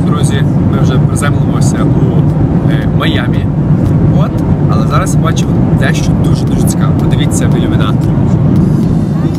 друзі, ми вже приземлимося у е, Майамі. От, але зараз я бачив дещо дуже-дуже цікаве. Подивіться в ілюмінатор.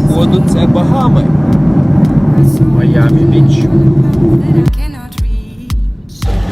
Походу, це Багами. Майамі Біч.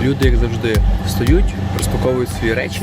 Люди, як завжди, стають, розпаковують свої речі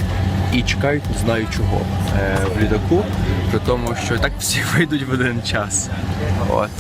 і чекають, не знаю чого. Е, в літаку, при тому, що так всі вийдуть в один час. От.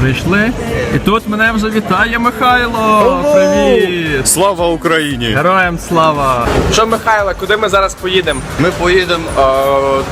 Прийшли. І тут мене вже вітає Михайло. Привіт! Слава Україні! Героям слава! Що, Михайло, куди ми зараз поїдемо? Ми поїдемо е,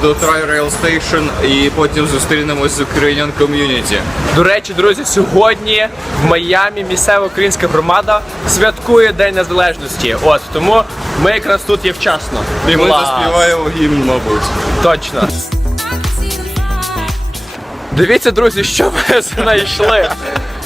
до Tri-Rail Station і потім зустрінемось з Ukrainian Community. До речі, друзі, сьогодні в Майамі місцева українська громада святкує День Незалежності. От тому ми якраз тут є вчасно. І ми заспіваємо гімн, мабуть. Точно. Дивіться, друзі, що ми знайшли.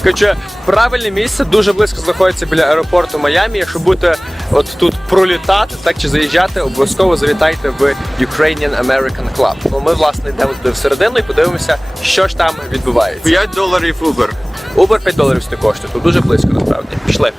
Хоча правильне місце дуже близько знаходиться біля аеропорту Майамі. Якщо будете от тут пролітати, так чи заїжджати, обов'язково завітайте в Ukrainian American Club. Ну ми власне йдемо туди всередину і подивимося, що ж там відбувається. 5 доларів Uber. Uber 5 доларів не коштує, тут дуже близько насправді. Пішли.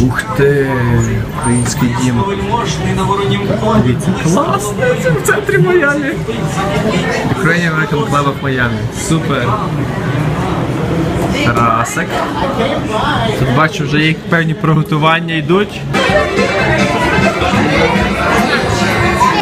Ух ти, український дім. Дивіться, класно, це в центрі Майамі. Ukrainian American Club в Майамі. Супер. Тарасик. Тут бачу, вже є певні приготування йдуть.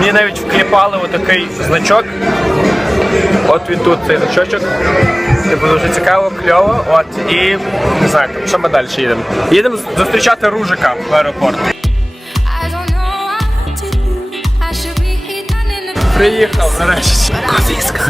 Мені навіть вкліпали отакий значок. От він тут цей значочок. Типу дуже цікаво, кльово. От і не знаю, що ми далі їдемо. Їдемо зустрічати Ружика в аеропорт. I know. I Приїхав нарешті. Кофіска.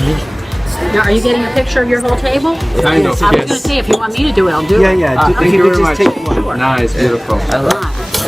Now, are you getting a picture of your whole table? Kind of, I was yes. going to say, if you want me to do it, I'll do Yeah, it. yeah. do- if you could just take one. Nice, beautiful.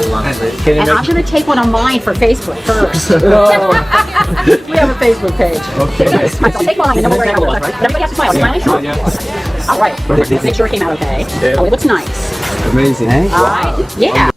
And I'm going to take one of mine for Facebook first. we have a Facebook page. Okay. I'll take one. I know where I am. But Everybody has to smile. Smile. All right. Let's make sure it came out okay. Oh, it looks nice. Amazing. All right. Yeah.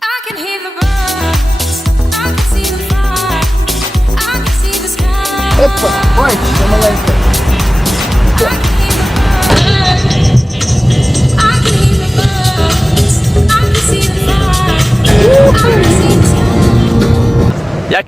I can hear the birds.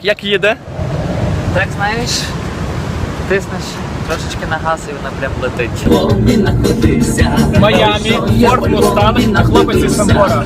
Як, їде? Так знаєш, тиснеш трошечки на газ і вона прям летить. Майамі, Форт Мустанг, хлопець із Самбора.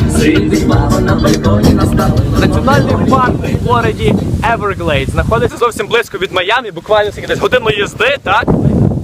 Національний парк у Флориді Everglades знаходиться зовсім близько від Майамі, буквально десь годину їзди, так?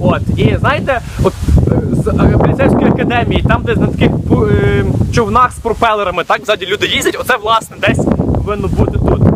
От. І знаєте, от е, з е, поліцейської академії, там, де на таких е, човнах з пропелерами, так, ззаді люди їздять, оце власне десь повинно бути тут.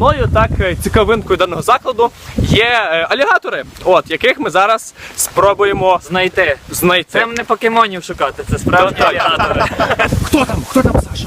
Але основною так е, цікавинкою даного закладу є е, алігатори, от яких ми зараз спробуємо Знайти. знайти. Це не покемонів шукати, це справді Так. алігатори. Хто там? Хто там, Саша?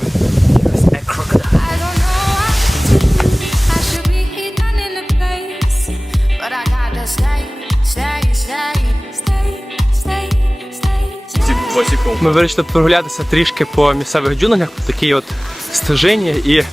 Ми вирішили прогулятися трішки по місцевих джунглях, по такій от стежині, і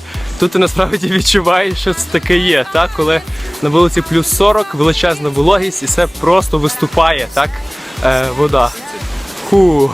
тут ти насправді відчуваєш, що це таке є, так? коли на вулиці плюс 40, величезна вологість, і це просто виступає, так? Е, вода. Фу.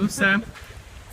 Ну все.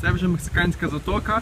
Це вже мексиканська затока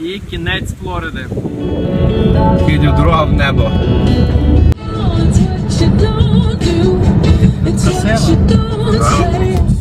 і кінець Флориди. Їде дорога в небо. В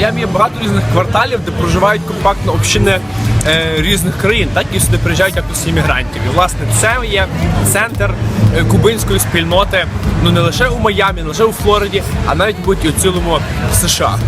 Майамі є багато різних кварталів, де проживають компактно общини е, різних країн, так і сюди приїжджають якось іммігрантів. І власне це є центр е, кубинської спільноти, ну не лише у Майамі, не лише у Флориді, а навіть будь у цілому США.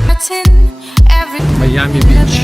Майамі Біч.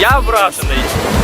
Я вражений.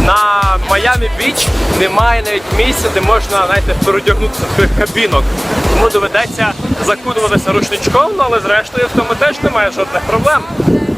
На Майамі Біч немає навіть місця, де можна знаєте, передягнутися в кабінок. Тому доведеться закутуватися рушничком, ну, але зрештою в тому теж немає жодних проблем.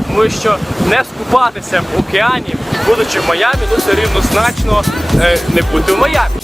Тому що не скупатися в океані, будучи в Майамі, ну це рівнозначно е, не бути в Майамі.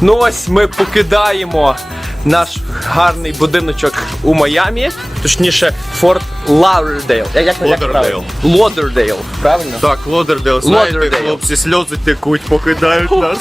Ну ось ми покидаємо наш гарний будиночок у Майамі, точніше, Форт Лаудердейл. Як, як, як Лодердейл. правильно? Лодердейл, правильно? Так, Лодердейл, знаєте, Лодердейл. хлопці сльози текуть, покидають нас.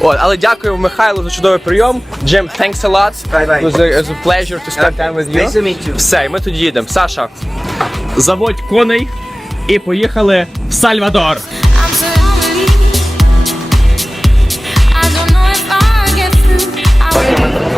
От, але дякуємо Михайлу за чудовий прийом. Джим, thanks a lot. It was a, it was a pleasure to spend time with you. Nice to meet you. Все, і ми тоді їдемо. Саша, заводь коней і поїхали в Сальвадор. I'm so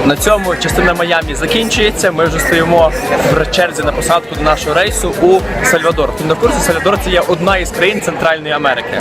На цьому частина Майамі закінчується. Ми вже стоїмо в черзі на посадку до нашого рейсу у Сальвадор. Хто на курсі, Сальвадор це є одна із країн Центральної Америки.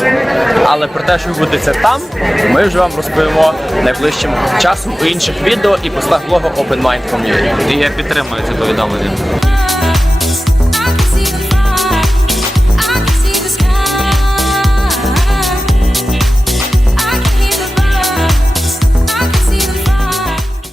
Але про те, що відбудеться там, ми вже вам розповімо найближчим часом у інших відео і постах блогу Open Mind Community. І я підтримую це повідомлення.